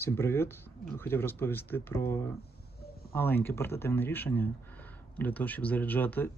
Всім привіт! Хотів розповісти про маленьке портативне рішення для того, щоб заряджати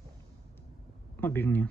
мобільні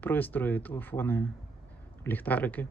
пристрої, телефони, ліхтарики.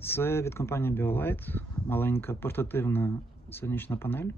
Це від компанії BioLight, маленька портативна сонячна панель.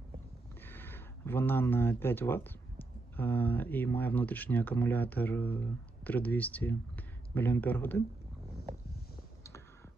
Вона на 5 Вт і має внутрішній акумулятор е, 3200 мАч.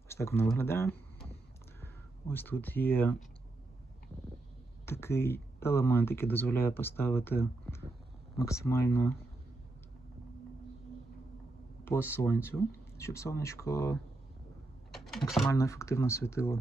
Ось так вона виглядає. Ось тут є такий елемент, який дозволяє поставити максимально по сонцю, щоб сонечко максимально ефективно світило.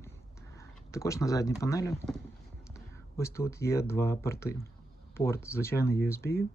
Також на задній панелі ось тут є два порти. Порт звичайний USB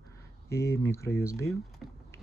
і microUSB,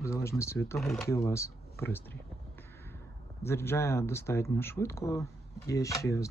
в залежності від того, який у вас пристрій. Заряджає достатньо швидко. Є ще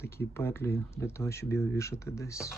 такі петлі для того, щоб його вішати десь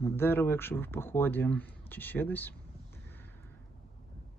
на дерево, якщо ви в поході, чи ще десь.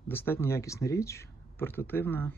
Достатньо якісна річ, портативна.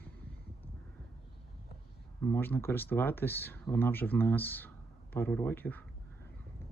Можна користуватись, вона вже в нас пару років.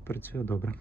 Працює добре.